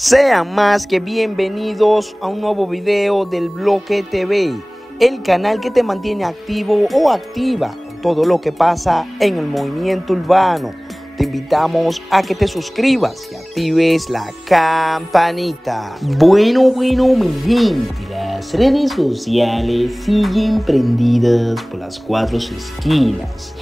Sean más que bienvenidos a un nuevo video del Bloque TV, el canal que te mantiene activo o activa todo lo que pasa en el movimiento urbano. Te invitamos a que te suscribas y actives la campanita. Bueno, bueno, mi gente, las redes sociales siguen prendidas por las cuatro esquinas.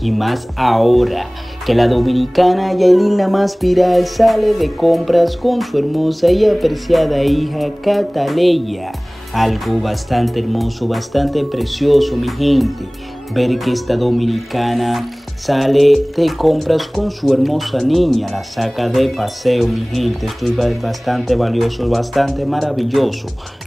Y más ahora que la dominicana Yailin la más viral sale de compras con su hermosa y apreciada hija Cataleya. Algo bastante hermoso, bastante precioso, mi gente. Ver que esta dominicana sale de compras con su hermosa niña, la saca de paseo, mi gente. Esto es bastante valioso, bastante maravilloso.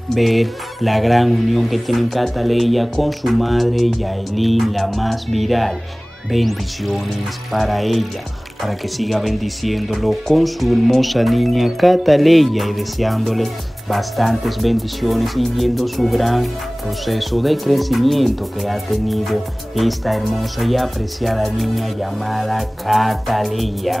Ver la gran unión que tiene Cataleya con su madre Yailin, la más viral. Bendiciones para ella para que siga bendiciéndolo con su hermosa niña Cataleya y deseándole bastantes bendiciones y viendo su gran proceso de crecimiento que ha tenido esta hermosa y apreciada niña llamada Cataleya.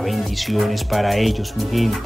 Bendiciones para ellos, mi gente.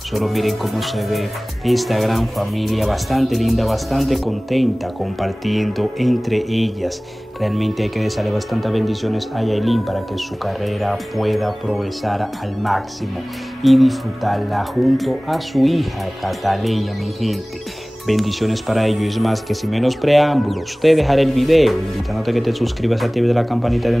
Solo miren cómo se ve esta gran familia, bastante linda, bastante contenta, compartiendo entre ellas. Realmente hay que desearle bastantes bendiciones a Yailin para que su carrera pueda progresar al máximo y disfrutarla junto a su hija Cataleya, mi gente. Bendiciones para ellos. Es más que sin menos preámbulos, te dejaré el video invitándote a que te suscribas, actives la campanita de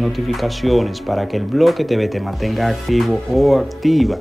notificaciones para que el bloque TV te mantenga activo o activa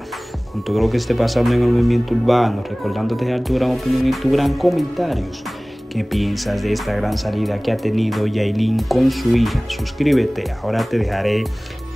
con todo lo que esté pasando en el movimiento urbano, recordándote dejar tu gran opinión y tu gran comentarios. ¿Qué piensas de esta gran salida que ha tenido Yailin con su hija? Suscríbete, ahora te dejaré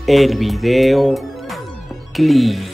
el video clip.